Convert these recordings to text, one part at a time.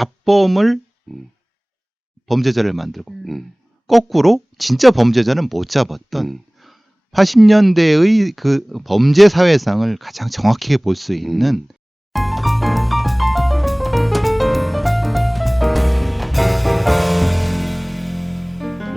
잡범을 음, 범죄자를 만들고 음, 거꾸로 진짜 범죄자는 못 잡았던 음, 80년대의 그 범죄 사회상을 가장 정확하게 볼 수 있는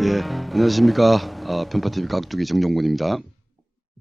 예, 안녕하십니까. 아, 편파TV 깍두기 정종군입니다.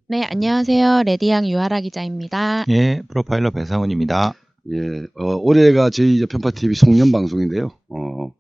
네, 안녕하세요. 레디양 유하라 기자입니다. 예 프로파일러 배상훈입니다. 예, 어, 올해가 저희 이제 편파TV 송년 방송인데요. 어,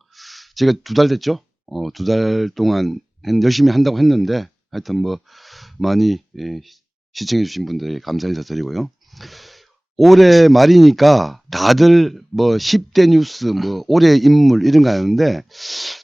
제가 두 달 됐죠? 어, 두 달 동안 한- 열심히 한다고 했는데, 하여튼 뭐, 많이, 예, 시청해주신 분들에 감사 인사 드리고요. 올해 말이니까 다들 뭐 10대 뉴스, 뭐 올해 인물 이런 거 하는데,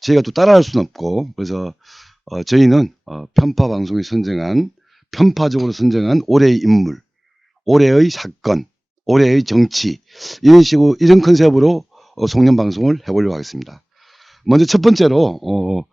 저희가 또 따라할 수는 없고, 그래서, 어, 저희는, 어, 편파 방송이 선정한, 편파적으로 선정한 올해의 인물, 올해의 사건, 올해의 정치, 이런 식으로, 이런 컨셉으로 어, 송년 방송을 해보려고 하겠습니다. 먼저 첫 번째로, 어,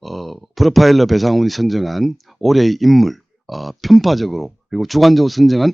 어, 프로파일러 배상훈이 선정한 올해의 인물, 어, 편파적으로, 그리고 주관적으로 선정한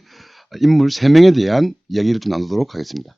인물 3명에 대한 이야기를 좀 나누도록 하겠습니다.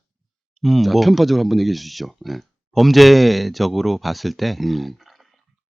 음, 자, 뭐 편파적으로 한번 얘기해 주시죠. 예. 범죄적으로 봤을 때 음,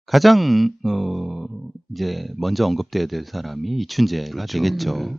가장 어 이제 먼저 언급돼야 될 사람이 이춘재가 그렇죠. 되겠죠. 네.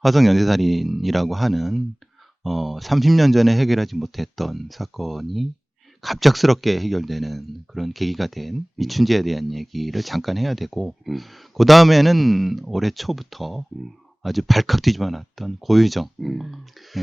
화성 연쇄살인이라고 하는 어 30년 전에 해결하지 못했던 사건이 갑작스럽게 해결되는 그런 계기가 된 이춘재에 대한 얘기를 잠깐 해야 되고 음, 그 다음에는 올해 초부터 음, 아주 발칵 뒤집어 놨던 고유정에 음.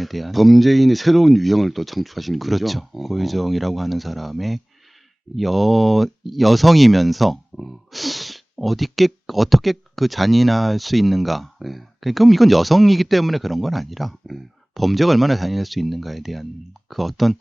대한 범죄인의 새로운 유형을 또 창출하신 분이죠. 그렇죠. 어, 고유정이라고 하는 사람의 여 여성이면서 어, 어디게 어떻게 그 잔인할 수 있는가? 예, 그- 그럼 이건 여성이기 때문에 그런 건 아니라 예. 범죄가 얼마나 잔인할 수 있는가에 대한 그 어떤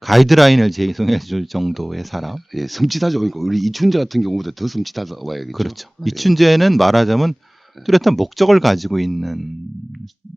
가이드라인을 제공해 줄 정도의 사람. 예, 섬찟하죠. 그러니까 우리 이춘재 같은 경우보다 더 섬찟하다고 봐야겠죠. 그렇죠. 네. 이춘재는 말하자면 뚜렷한 목적을 가지고 있는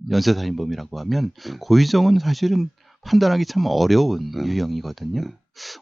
연쇄살인범이라고 하면 네. 고유정은 사실은 판단하기 참 어려운 네. 유형이거든요. 네.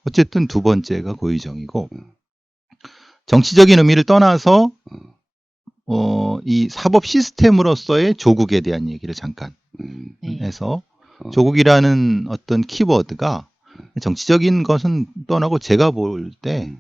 어쨌든 두 번째가 고유정이고 네. 정치적인 의미를 떠나서 어, 어, 이 사법 시스템으로서의 조국에 대한 얘기를 잠깐 음, 네. 해서 어. 조국이라는 어떤 키워드가 정치적인 것은 떠나고 제가 볼때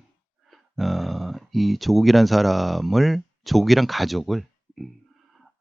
음, 어, 이 조국이란 사람을 조국이란 가족을 음,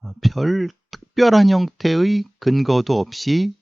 어, 별 특별한 형태의 근거도 없이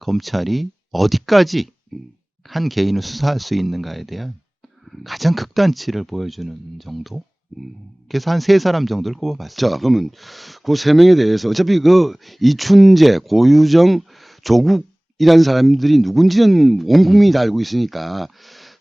검찰이 어디까지 음, 한 개인을 수사할 수 있는가에 대한 음. 가장 극단치를 보여주는 정도. 음. 그래서 한 세 사람 정도를 꼽아봤어요. 자, 그러면 그 세 명에 대해서 어차피 그 이춘재, 고유정, 조국이라는 사람들이 누군지는 온 국민이 다 알고 있으니까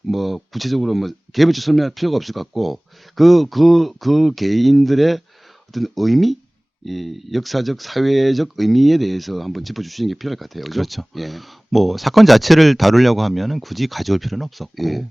뭐 구체적으로 뭐 개별적 설명할 필요가 없을 것 같고 그 그그 개인들의 어떤 의미, 이 역사적 사회적 의미에 대해서 한번 짚어주시는 게 필요할 것 같아요. 그죠? 그렇죠. 예. 뭐 사건 자체를 다루려고 하면은 굳이 가져올 필요는 없었고 예.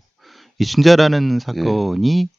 이춘자라는 사건이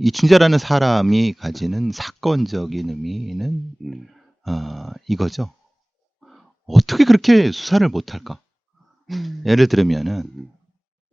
이춘자라는 사람이 가지는 사건적인 의미는 음, 어, 이거죠. 어떻게 그렇게 수사를 못할까? 음. 예를 들면은 음,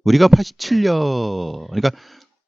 우리가 87년 그러니까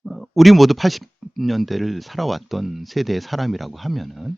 어, 우리 모두 80년대를 살아왔던 세대의 사람이라고 하면은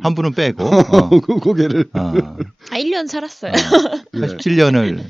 한 분은 빼고 어, 그 고개를 어, 아, 1년 살았어요. 예. 87년을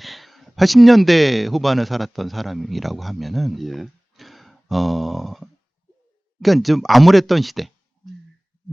80년대 후반을 살았던 사람이라고 하면은 예. 어 그러니까 좀 암울했던 시대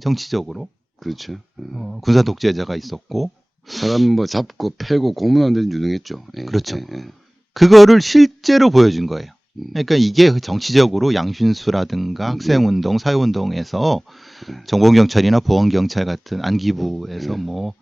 정치적으로 그렇죠. 예. 어, 군사 독재자가 있었고 사람 뭐 잡고 패고 고문하는 데는 유능했죠. 예, 그렇죠. 예, 예. 그거를 실제로 보여준 거예요. 음. 그러니까 이게 정치적으로 양신수라든가 음, 학생운동, 사회운동에서 음. 정보경찰이나 보안경찰 같은 안기부에서 음. 뭐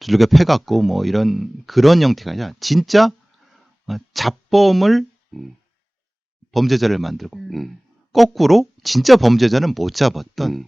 두들겨 패갖고 뭐 이런 그런 형태가 아니라 진짜 어, 잡범을 음, 범죄자를 만들고 음, 거꾸로 진짜 범죄자는 못 잡았던 음,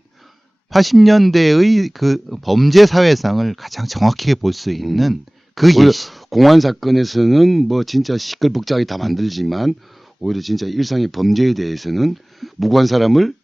80년대의 그 범죄 사회상을 가장 정확하게 볼 수 있는 그 오히려 예시. 공안 사건에서는 뭐 진짜 시끌벅적하게 다 만들지만 오히려 진짜 일상의 범죄에 대해서는 무고한 사람을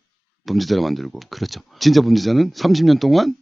범죄자로 만들고 그렇죠. 진짜 범죄자는 30년 동안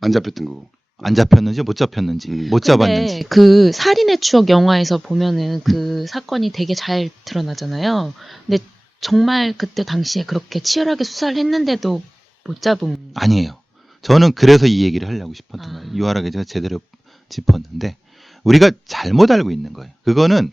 안 잡혔던 거고. 안 잡혔는지 못 잡혔는지 음. 못 잡았는지. 그 살인의 추억 영화에서 보면은 그 사건이 되게 잘 드러나잖아요. 근데 정말 그때 당시에 그렇게 치열하게 수사를 했는데도 못 잡은. 아니에요. 저는 그래서 이 얘기를 하려고 싶었던 아. 거예요. 유하라게 제가 제대로 짚었는데 우리가 잘못 알고 있는 거예요. 그거는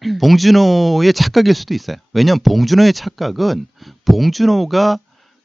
봉준호의 착각일 수도 있어요. 왜냐하면 봉준호의 착각은 봉준호가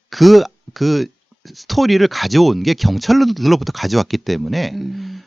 그, 그 스토리를 가져온 게 경찰로부터 가져왔기 때문에 음.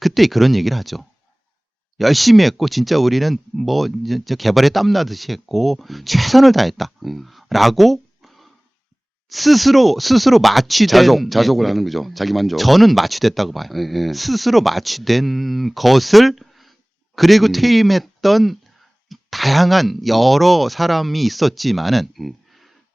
그때 그런 얘기를 하죠. 열심히 했고 진짜 우리는 뭐 이제 저 개발에 땀나듯이 했고 음. 최선을 다했다라고 음. 스스로 스스로 마취된 자족, 자족을 예, 하는 거죠. 자기 만족. 저는 마취됐다고 봐요. 예, 예. 스스로 마취된 것을 그리고 음. 퇴임했던 다양한 여러 사람이 있었지만은 음.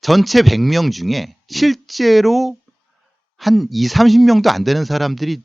전체 100명 중에 실제로 한 2, 30명도 안 되는 사람들이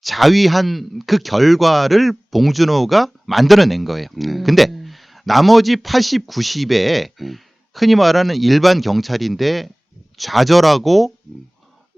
자위한 그 결과를 봉준호가 만들어낸 거예요. 네. 근데 음. 나머지 80, 90에 음. 흔히 말하는 일반 경찰인데 좌절하고 음.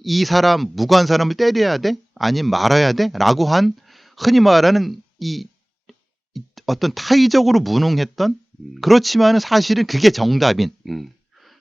이 사람 무고한 사람을 때려야 돼? 아니면 말아야 돼? 라고 한 흔히 말하는 이, 이 어떤 타의적으로 무능했던 음. 그렇지만 사실은 그게 정답인 음.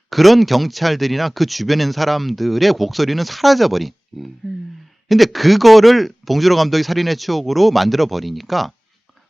그런 경찰들이나 그 있는 사람들의 목소리는 사라져버린 음. 음. 근데 그거를 봉준호 감독이 살인의 추억으로 만들어 버리니까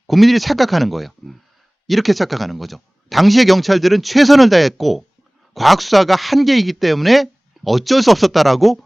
국민들이 착각하는 거예요. 음. 이렇게 착각하는 거죠. 당시의 경찰들은 최선을 다했고 과학 수사가 한계이기 때문에 어쩔 수 없었다라고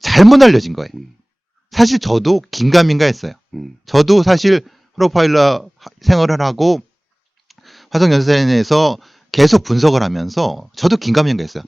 잘못 알려진 거예요. 음. 사실 저도 긴가민가 했어요. 음. 저도 사실 프로파일러 하- 생활을 하고 화성연수원에서 계속 분석을 하면서 저도 긴가민가 했어요.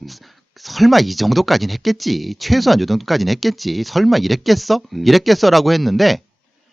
음. 설마 이 정도까지는 했겠지. 최소한 이 정도까지는 했겠지. 설마 이랬겠어? 음. 이랬겠어라고 했는데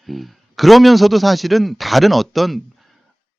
음. 그러면서도 사실은 다른 어떤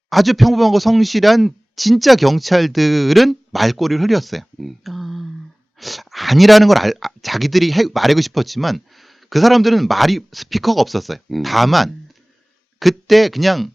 아주 평범하고 성실한 진짜 경찰들은 말꼬리를 흘렸어요. 음. 아. 아니라는 걸 알- 아, 자기들이 해- 말하고 싶었지만 그 사람들은 말이 스피커가 없었어요. 음. 다만 음. 그때 그냥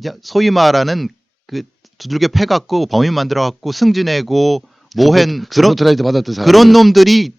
그냥 소위 말하는 그 두들겨 패갖고 범인 만들어갖고 승진해고 뭐한 그런 스포트라이트 받았던 사람. 그런 놈들이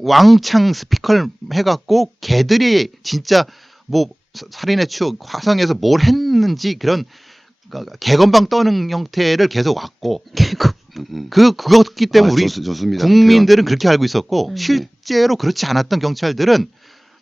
왕창 스피커를 해갖고 걔들이 진짜 뭐 사- 살인의 추억 화성에서 뭘 했는지 그런 그 개건방 떠는 형태를 계속 왔고 개고. 음, 음. 그 그것기 때문에 아, 우리 좋, 좋습니다. 국민들은 그렇게 알고 있었고 음. 실제로 그렇지 않았던 경찰들은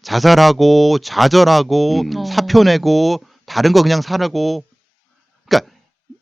자살하고 좌절하고 음. 어. 사표 내고 다른 거 그냥 사라고 그러니까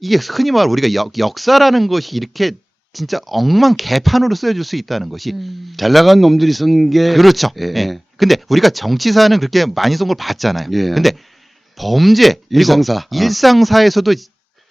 이게 흔히 말 우리가 역, 역사라는 것이 이렇게 진짜 엉망 개판으로 쓰여질 수 있다는 것이 음. 잘 나간 놈들이 쓴 게 그렇죠. 예, 예. 예. 근데 우리가 정치사는 그렇게 많이 쓴 걸 봤잖아요. 예. 근데 범죄 일상사. 아. 일상사에서도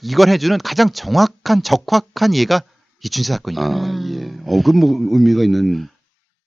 이걸 해주는 가장 정확한 적확한 예가 이춘재 사건이에요. 아, 음. 예. 어, 그뭐 의미가 있는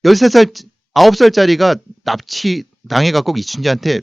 13살, 9살짜리가 납치 당해갖고 이춘재한테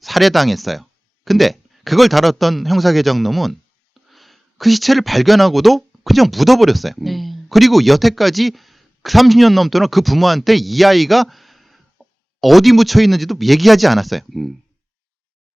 살해당했어요. 근데 그걸 다뤘던 형사계장놈은 그 시체를 발견하고도 그냥 묻어버렸어요. 음. 네. 그리고 여태까지 30년 넘도록 그 부모한테 이 아이가 어디 묻혀 있는지도 얘기하지 않았어요. 음.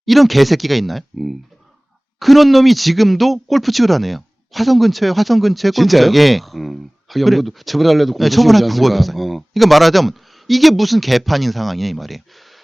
이런 개새끼가 있나요? 음. 그런 놈이 지금도 골프 치고 다녀요. 화성 근처에 화성 근처에 골프 진짜요? 예. 음. 하긴 그래. 뭐 처벌하려도 네, 처벌할? 방법이 없어요. 어. 그러니까 말하자면 이게 무슨 개판인 상황이냐 이 말이에요.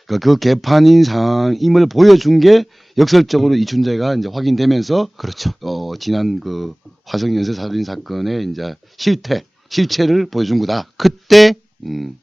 그러니까 그 개판인 상임을 보여준 게 역설적으로 이춘재가 이제 확인되면서 그렇죠. 어 지난 그 화성 연쇄 살인 사건의 이제 실태 실체를 보여준 거다. 그때 음.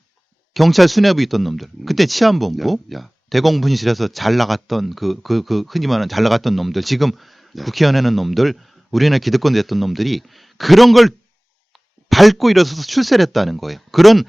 경찰 수뇌부 있던 놈들. 음. 그때 치안본부 야, 야. 대공분실에서 잘 나갔던 그 그 그 흔히 말하는 잘 나갔던 놈들 지금 네. 국회의원 하는 놈들 우리나라 기득권 됐던 놈들이 그런 걸 밟고 일어서서 출세를 했다는 거예요. 그런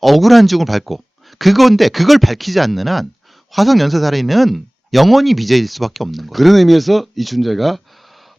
억울한 죽음을 밟고 그건데 그걸 밝히지 않는 한 화성 연쇄 살인은 영원히 미제일 수밖에 없는 거예요. 그런 의미에서 이춘재가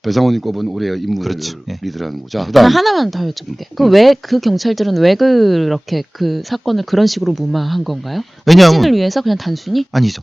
배상원이 꼽은 올해의 인물이 그렇죠. 예. 들어가는 거죠. 자, 하나, 그다음 하나만 더 여쭤볼게요. 음. 그왜 그 경찰들은 왜 그렇게 그 사건을 그런 식으로 무마한 건가요? 왜냐하면 확진을 위해서 그냥 단순히 아니죠.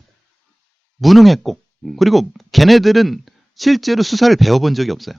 무능했고 음. 그리고 걔네들은 실제로 수사를 배워본 적이 없어요.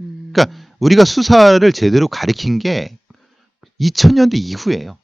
음. 그러니까 우리가 수사를 제대로 가리킨 게 2000년대 이후예요.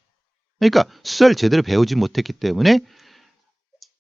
그러니까 수사를 제대로 배우지 못했기 때문에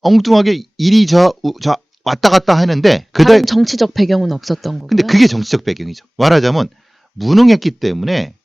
엉뚱하게 이리 저, 우- 저 왔다 갔다 하는데 그다 다른 정치적 배경은 없었던 거고요. 근데 그게 정치적 배경이죠. 말하자면 무능했기 때문에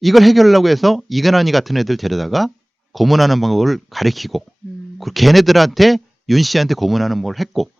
이걸 해결하려고 해서 이근환이 같은 애들 데려다가 고문하는 방법을 가리키고 음. 그리고 걔네들한테 윤 씨한테 고문하는 걸 했고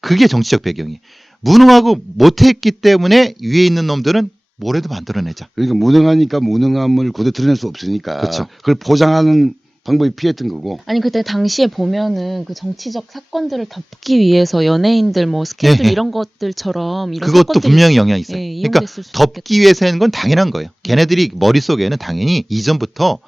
그게 정치적 배경이 무능하고 못했기 때문에 위에 있는 놈들은 뭐래도 만들어내자. 그러니까 무능하니까 무능함을 고대 드러낼 수 없으니까 그렇죠. 그걸 포장하는 방법이 피했던 거고. 아니 그때 당시에 보면은 그 정치적 사건들을 덮기 위해서 연예인들 뭐 스캔들 예, 예. 이런 것들처럼 이런 그것도 사건들이 분명히 영향이 있어요. 예, 그러니까 덮기 위해서 하는 건 당연한 거예요. 걔네들이 머릿속에는 당연히 이전부터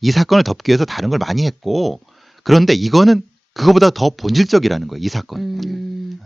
이 사건을 덮기 위해서 다른 걸 많이 했고 그런데 이거는 그거보다 더 본질적이라는 거예요. 이 사건. 음,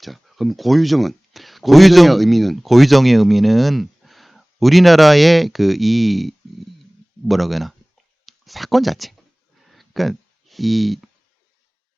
자, 그럼 고유정은 고유정- 고유정의 의미는 고유정의 의미는 우리나라의 그 이 뭐라고 해나 사건 자체. 그러니까 이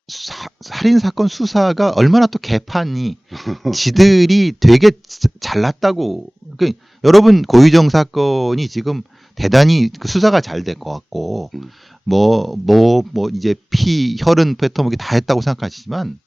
사- 살인 사건 수사가 얼마나 또 개판이 지들이 되게 자- 잘났다고. 그 여러분 고유정 사건이 지금 대단히 그 수사가 잘 될 것 같고 음. 뭐뭐 뭐 이제 피 혈흔 뱉어먹기 다 했다고 생각하시지만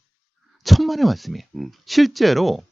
천만의 말씀이에요. 음. 실제로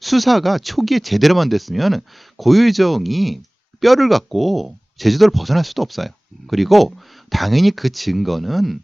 수사가 초기에 제대로만 됐으면 고유정이 뼈를 갖고 제주도를 벗어날 수도 없어요. 그리고 당연히 그 증거는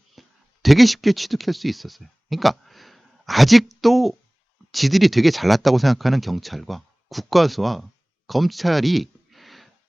되게 쉽게 취득할 수 있었어요. 그러니까 아직도 지들이 되게 잘났다고 생각하는 경찰과 국가수와 검찰이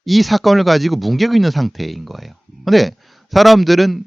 이 사건을 가지고 뭉개고 있는 상태인 거예요. 근데 사람들은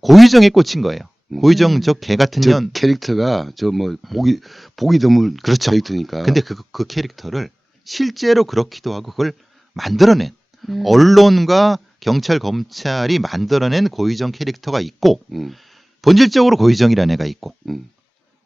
고유정에 꽂힌 거예요. 음. 고유정 저개 같은 저 년. 캐릭터가 저 뭐 보기 보기 드물 그렇죠. 캐릭터니까. 근데 그, 그 캐릭터를 실제로 그렇기도 하고 그걸 만들어낸 음. 언론과 경찰 검찰이 만들어낸 고유정 캐릭터가 있고 음, 본질적으로 고유정이라는 애가 있고 음,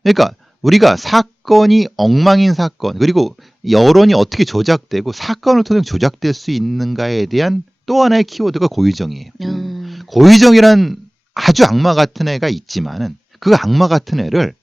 그러니까 우리가 사건이 엉망인 사건 그리고 여론이 어떻게 조작되고 사건을 통해 조작될 수 있는가에 대한 또 하나의 키워드가 고유정이에요. 음. 고유정이란 아주 악마 같은 애가 있지만은 그 악마 같은 애를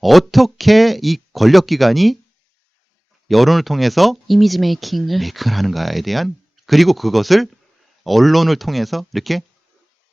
어떻게 이 권력기관이 여론을 통해서 이미지 메이킹을 메이크를 하는가에 대한 그리고 그것을 언론을 통해서 이렇게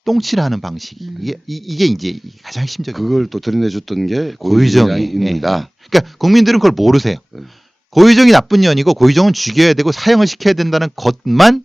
똥칠하는 방식 음. 이게, 이- 이게 이제 가장 핵심적인 그걸 또 드러내줬던 게 고유정입니다. 예. 그러니까 국민들은 그걸 모르세요. 음. 고유정이 나쁜 년이고 고유정은 죽여야 되고 사형을 시켜야 된다는 것만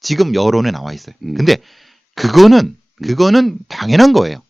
지금 여론에 나와 있어요. 음. 근데 그거는 그거는 당연한 거예요.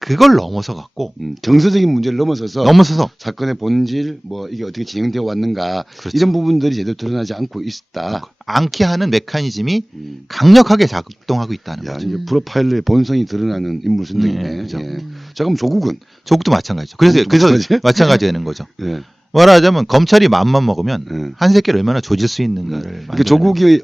그걸 넘어서 갖고 음, 정서적인 문제를 넘어서서 넘어서서 사건의 본질, 뭐 이게 어떻게 진행되어 왔는가 그렇죠. 이런 부분들이 제대로 드러나지 않고 있다. 않게 하는 메커니즘이 음. 강력하게 작동하고 있다는 야, 거죠. 이제 음. 프로파일러의 본성이 드러나는 인물 선정이네. 네, 그죠. 예. 음. 자, 그럼 조국은 조국도 마찬가지죠. 그래서 그래서 마찬가지? 마찬가지 되는 거죠. 예. 말하자면 검찰이 마음만 먹으면 예. 한 새끼를 얼마나 조질 수 있는가를 그러니까 조국이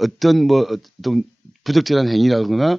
어떤 뭐 어떤 부적절한 행위라거나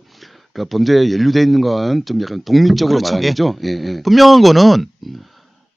그러니까 범죄에 연루돼 있는 거와는 좀 약간 독립적으로 그렇죠. 말하는 예. 거죠. 예, 예. 분명한 거는 음.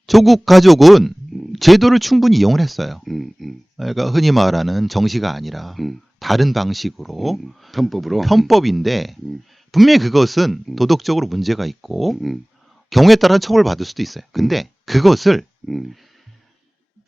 조국 가족은 음, 제도를 충분히 이용을 했어요. 음, 음, 그러니까 흔히 말하는 정시가 아니라 음, 다른 방식으로 음, 편법으로 편법인데 음, 분명히 그것은 음. 도덕적으로 문제가 있고 음, 경우에 따라 처벌 받을 수도 있어요. 근데 그것을 음,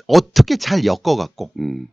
어떻게 잘 엮어 갖고 음,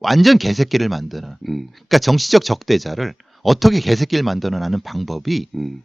완전 개새끼를 만드는 음, 그러니까 정치적 적대자를 어떻게 개새끼를 만들어내는 방법이 음.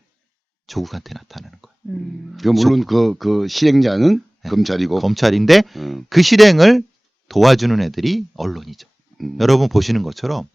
조국한테 나타나는 거예요. 음. 그 물론 그, 그 실행자는 네. 검찰이고 검찰인데 음, 그 실행을 도와주는 애들이 언론이죠. 음, 여러분 보시는 것처럼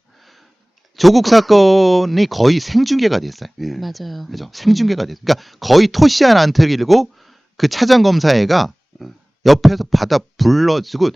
조국 사건이 거의 생중계가 됐어요. 예. 맞아요. 그죠? 생중계가 됐어요. 그러니까 거의 토시한 안틀길고 그 차장 검사애가 음. 옆에서 받아 불러주고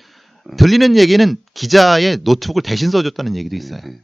들리는 얘기는 기자의 노트북을 대신 써줬다는 얘기도 있어요. 예, 예.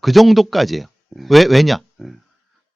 그 정도까지예요. 음. 왜 왜냐? 음.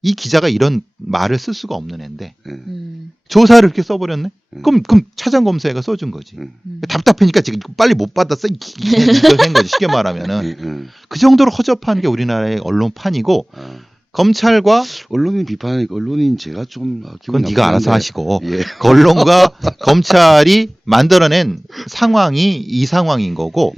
이 기자가 이런 말을 쓸 수가 없는 애인데 예. 음. 조사를 이렇게 써버렸네. 음. 그럼 그럼 차장 검사애가 써준 거지. 음. 음. 답답하니까 지금 빨리 못 받았어. 이거 한 거지. 쉽게 말하면은 예, 예. 그 정도로 허접한 게 우리나라의 언론판이고 아, 검찰과 언론인 비판하니까 언론인 제가 좀 아, 기분 그건 네가 알아서. 하시고 예. 그 언론과 검찰이 만들어낸 상황이 이 상황인 거고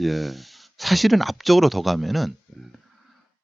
예. 사실은 앞쪽으로 더 가면은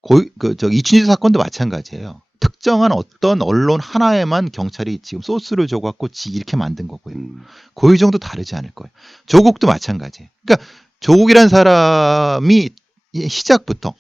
고그저 이춘재 사건도 마찬가지예요. 특정한 어떤 언론 하나에만 경찰이 지금 소스를 줘갖고 지 이렇게 만든 거고요. 음, 고유정도 다르지 않을 거예요. 조국도 마찬가지예요. 그러니까 조국이란 사람이 이 시작부터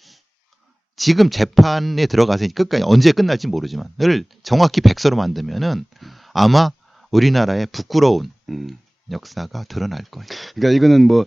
지금 재판에 들어가서 끝까지 언제 끝날지 모르지만 을 정확히 백서로 만들면은 아마 우리나라의 부끄러운 음. 역사가 드러날 거예요. 그러니까 이거는 뭐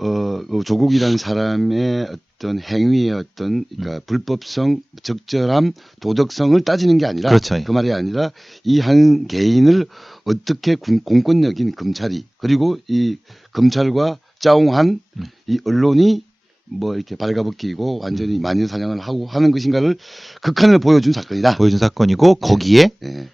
어, 그 조국이라는 사람의 어떤 행위의 어떤 그러니까 불법성, 적절함, 도덕성을 따지는 게 아니라 그렇죠. 그 말이 아니라 이 한 개인을 어떻게 군- 공권력인 검찰이 그리고 이 검찰과 짜옹한 음. 이 언론이 뭐 이렇게 발가벗기고 완전히 마녀 사냥을 하고 하는 것인가를 극한을 보여준 사건이다. 보여준 사건이고 거기에 예,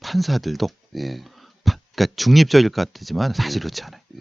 판사들도 예, 파- 그러니까 중립적일 것 같지만 사실 그렇지 않아요. 예.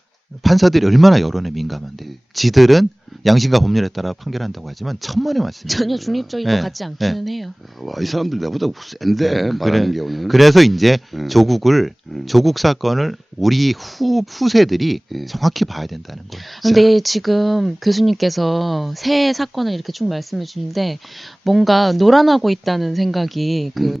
판사들이 얼마나 여론에 민감한데 예. 지들은 양심과 법률에 따라 판결한다고 하지만 천만의 말씀이에요. 전혀 중립적인 네. 것 같지 않기는 해요. 와, 이 사람들 내보다 센데 네, 말하는 그래. 게 오늘. 그래서 이제 음. 조국을 음. 조국 사건을 우리 후 후세들이 예. 정확히 봐야 된다는 거예요. 근데 지금 교수님께서 새 사건을 이렇게 쭉 말씀해 주는데 뭔가 노란하고 있다는 생각이 그 음,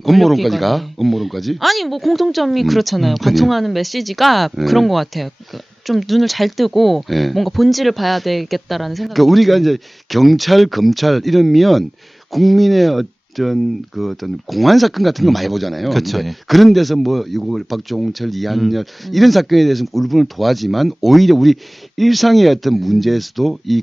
음모론까지 가? 음모론까지? 아니 뭐 공통점이 음, 그렇잖아요. 음, 관통하는 메시지가 네. 그런 것 같아요. 그좀 눈을 잘 뜨고 예. 뭔가 본질을 봐야 되겠다라는 생각이. 그러니까 우리가. 이제 경찰, 검찰 이러면 국민의 어떤 그 어떤 공안 사건 같은 거 음. 많이 보잖아요. 그렇죠. 예. 그런 데서 뭐 이거 박종철, 이한열 음. 이런 사건에 대해서 울분을 도하지만 오히려 우리 일상의 어떤 문제에서도 이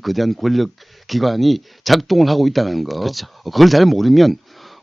거대한 권력 기관이 작동을 하고 있다는 거. 그렇죠. 어, 그걸 잘 모르면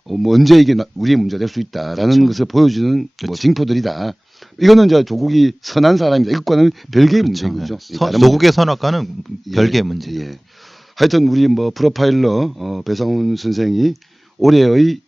어, 뭐 언제 이게 나- 우리의 문제가 될 수 있다라는 그렇죠. 것을 보여주는 뭐 그렇죠. 징표들이다. 이거는 이제 조국이 선한 사람이다. 이것과는 별개의 그렇죠. 문제인 거죠. 서- 다른 조국의 선악과는 예, 별개의 문제. 예. 하여튼 우리 뭐 프로파일러 어, 배상훈 선생이 올해의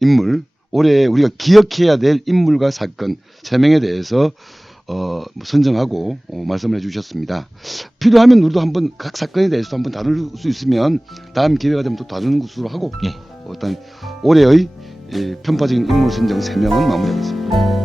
인물, 올해 우리가 기억해야 될 인물과 사건 세 명에 대해서 어, 뭐 선정하고 어, 말씀을 해주셨습니다. 필요하면 우리도 한번 각 사건에 대해서 한번 다룰 수 있으면 다음 기회가 되면 또 다루는 것으로 하고 예. 어떤 올해의 예, 편파적인 인물 선정 세 명은 마무리하겠습니다.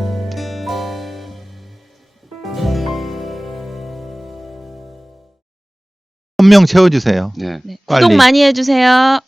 한 명 채워주세요. 네. 네. 빨리. 구독 많이 해주세요.